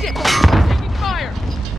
shit.